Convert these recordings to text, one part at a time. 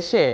এসে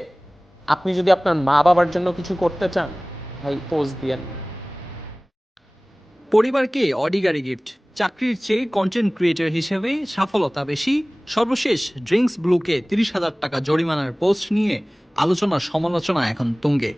আপনি যদি আপনার মা বাবার জন্য কিছু করতে চান, ভাই, পোজ দিয়েন পরিবারকে অডি গাড়ি গিফট, চাকরির চেয়ে কন্টেন্ট ক্রিয়েটর হিসেবে সফলতা বেশি, সর্বশেষ ড্রিঙ্কস ব্লুকে তিরিশ হাজার টাকা জরিমানার পোস্ট নিয়ে আলোচনা সমালোচনা এখন তুঙ্গে।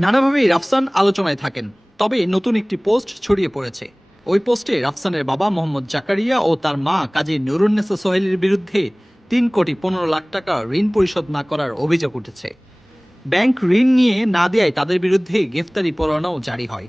নানাভাবেই রাফসান আলোচনায় থাকেন, তবে নতুন একটি পোস্ট ছড়িয়ে পড়েছে। ওই পোস্টে রাফসানের বাবা মোহাম্মদ জাকারিয়া ও তার মা কাজী নুরুন্নেসা সোহেলের বিরুদ্ধে তিন কোটি পনেরো লাখ টাকা ঋণ পরিশোধ না করার অভিযোগ উঠেছে। ব্যাংক ঋণ নিয়ে না দেয়ায় তাদের বিরুদ্ধে গ্রেফতারি পরোয়ানাও জারি হয়।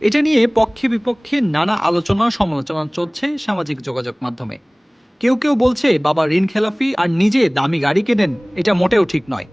এটা নিয়ে পক্ষে বিপক্ষে নানা আলোচনা সমালোচনা চলছে সামাজিক যোগাযোগ মাধ্যমে। কেউ কেউ বলছে, বাবা ঋণ খেলাফি আর নিজে দামি গাড়ি কেনেন, এটা মোটেও ঠিক নয়।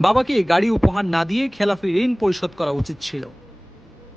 বাবাকে গাড়ি উপহার না দিয়ে খেলাফি ঋণ পরিশোধ করা উচিত ছিল।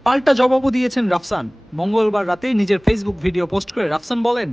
পাল্টা জবাবও দিয়েছেন রাফসান। মঙ্গলবার রাতে নিজের ফেসবুক ভিডিও পোস্ট করে রাফসান বলেন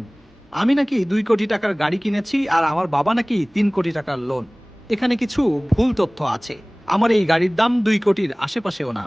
আমি নাকি দুই কোটি টাকার গাড়ি কিনেছি আর আমার বাবা নাকি তিন কোটি টাকার লোন এখানে কিছু ভুল তথ্য আছে। আমার এই গাড়ির দাম দুই কোটির আশেপাশেও না।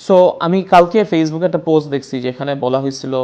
সো আমি কালকে ফেসবুকে একটা পোস্ট দেখছি যেখানে বলা হয়েছিল,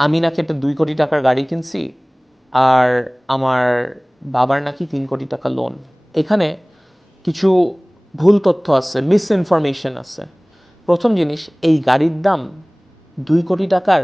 আমি নাকি একটা দুই কোটি টাকার গাড়ি কিনছি আর আমার বাবার নাকি তিন কোটি টাকা লোন এখানে কিছু ভুল তথ্য আছে মিস ইনফরমেশন আছে। প্রথম জিনিস, এই গাড়ির দাম দুই কোটি টাকার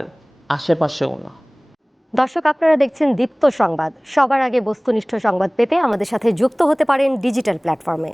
আশেপাশেও না। দর্শক আপনারা দেখছেন দীপ্ত সংবাদ। সবার আগে বস্তুনিষ্ঠ সংবাদ পেতে আমাদের সাথে যুক্ত হতে পারেন ডিজিটাল প্ল্যাটফর্মে।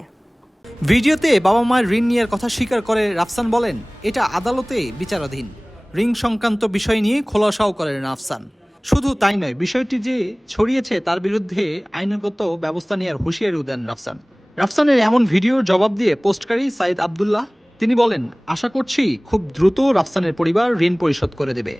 ভিডিওতে বাবা মায়ের ঋণ নেওয়ার কথা স্বীকার করে রাফসান বলেন এটা আদালতে বিচারাধীন। ঋণ সংক্রান্ত বিষয় নিয়ে খোলাসাও করেন রাফসান। শুধু তাই নয় বিষয়টি যে ছড়িয়েছে তার বিরুদ্ধে আইনগত ব্যবস্থা নেওয়ার হুঁশিয়ারিও দেন রাফসান। রাফসানের এমন ভিডিওর জবাব দিয়ে পোস্টকারী সাইদ আবদুল্লাহ তিনি বলেন আশা করছি খুব দ্রুত রাফসানের পরিবার ঋণ পরিশোধ করে দেবে।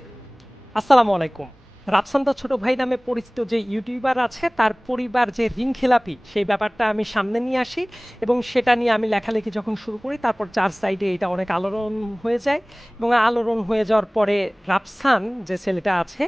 আসসালামু আলাইকুম। রাফসান্তা ছোট ভাই নামে পরিচিত যে ইউটিউবার আছে, তার পরিবার যে ঋণ খেলাপি সেই ব্যাপারটা আমি সামনে নিয়ে আসি এবং সেটা নিয়ে আমি লেখালেখি যখন শুরু করি, তারপর চার সাইডে এটা অনেক আলোড়ন হয়ে যায় এবং আলোড়ন হয়ে যাওয়ার পরে রাফসান যে ছেলেটা আছে,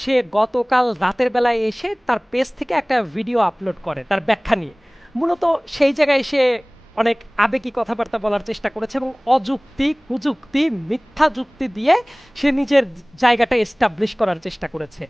সে গতকাল রাতের বেলায় এসে তার পেজ থেকে একটা ভিডিও আপলোড করে, তার ব্যাখ্যা নিয়ে। মূলত সেই জায়গায় সে অনেক আবেগী কথাবার্তা বলার চেষ্টা করেছে এবং অযুক্তি, কুযুক্তি, মিথ্যা যুক্তি দিয়ে সে নিজের জায়গাটা এস্টাবলিশ করার চেষ্টা করেছে।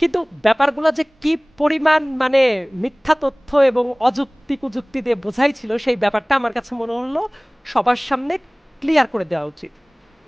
কিন্তু ব্যাপারগুলো যে কি পরিমাণ মানে মিথ্যা তথ্য এবং অযুক্তি, কুযুক্তি দিয়ে বোঝাই ছিল সেই ব্যাপারটা আমার কাছে মনে হলো সবার সামনে ক্লিয়ার করে দেওয়া উচিত।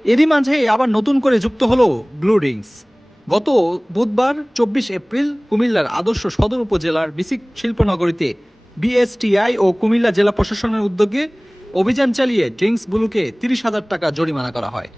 এরই মাঝে আবার নতুন করে যুক্ত হলো ব্লু রিংস গত বুধবার, চব্বিশ এপ্রিল কুমিল্লার আদর্শ সদর উপজেলার বিসিক শিল্পনগরীতে বিএসটিআই ও কুমিল্লা জেলা প্রশাসনের উদ্যোগে অভিযান চালিয়ে ড্রিঙ্কস ব্লুকে তিরিশ হাজার টাকা জরিমানা করা হয়।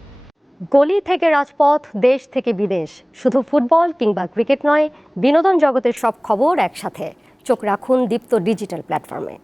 গলি থেকে রাজপথ, দেশ থেকে বিদেশ। শুধু ফুটবল কিংবা ক্রিকেট নয়, বিনোদন জগতের সব খবর একসাথে। চোখ রাখুন দীপ্ত ডিজিটাল প্ল্যাটফর্মে।